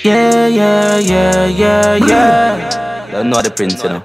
Yeah, yeah, yeah, yeah, yeah. Don't know the prince, you know.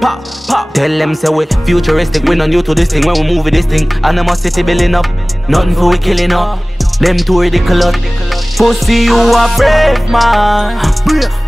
Pop, pop. Tell them say we futuristic, we not new to this thing when we move this thing. And I'm a city building up, nothing for we killing up. Them too ridiculous. Pussy, you a brave man.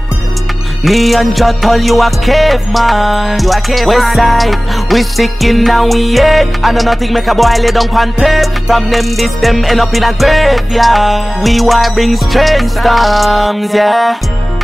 Me and Jot tell you a caveman. You a caveman. West side, we sick in now we hate. And nothing make a boy lay down pan pave. From them this them end up in a graveyard. We wire bring strange storms, yeah.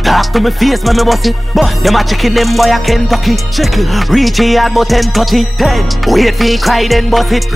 Talk to me face, man, me boss it Boss Them a chicken, them boy a Kentucky Chicken Reach here at about 10 30 10 Wait for cry, then boss it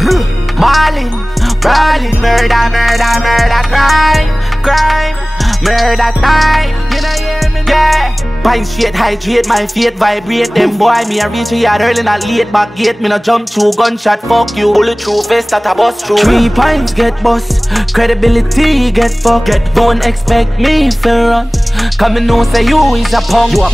Ballin', brawling Murder, murder, murder Crime, crime Murder time You know me Yeah. Pine straight, hydrate, my feet vibrate Them boy, me a reach here early, not late Back gate, me no jump through Gunshot, fuck you. Bullet through, face that a bust through. Three pints get bust Credibility get fucked. Get Don't expect me to run. Come and know say you is a punk you a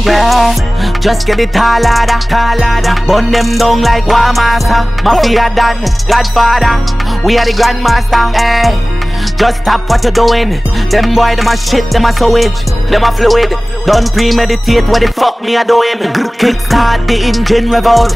yeah. Just get it tall ladder Burn them down like war master Mafia done, Godfather. We are the grandmaster, hey Just stop what you're doing Them boy, them a shit, them a sewage Them a fluid Don't premeditate what the fuck me a doing Kickstart the engine revolt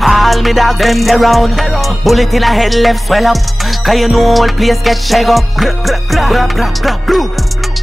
All me dog them they round Bullet in a head left swell up Cause you know whole place get shake up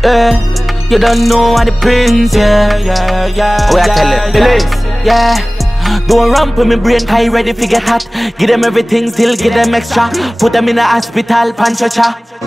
Eh, you don't know what the prince, yeah, yeah, yeah. Oh, yeah, tell yeah, it. Believe. Yeah. Don't ramp with me brain, cause ready to get hot. Give them everything, still give them extra. Put them in a hospital, panchacha.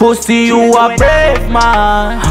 Pussy, you a brave man.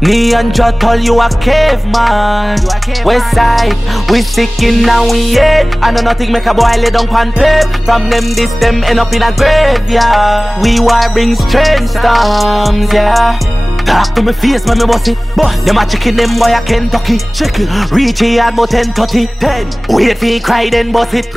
Me and Jot tell you a caveman. West side, we sick in now we hate. I know nothing make a boy lay down pan pave. From them this them end up in a graveyard. We wire bring strange storms, yeah. Talk to me face, man, me boss it Boss Them a chicken, them boy a Kentucky Chicken Reach here at about 10 30 10 Wait for cry, then boss it